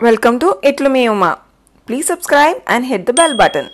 Welcome to Itlu Mee Uma. Please subscribe and hit the bell button.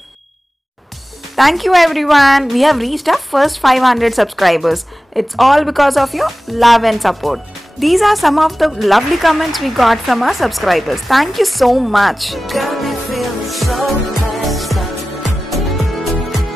Thank you everyone. We have reached our first 500 subscribers. It's all because of your love and support. These are some of the lovely comments we got from our subscribers. Thank you so much. Got me feeling so passed up.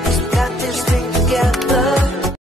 Just got this thing together.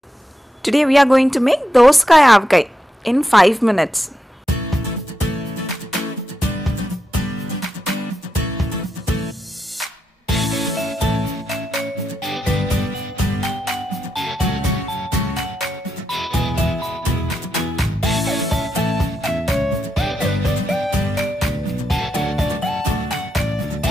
Today we are going to make dosakayi avakai in 5 minutes.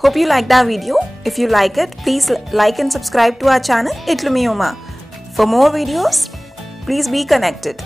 Hope you liked our video. If you like it, please like and subscribe to our channel Itlu Mee Uma. For more videos, please be connected.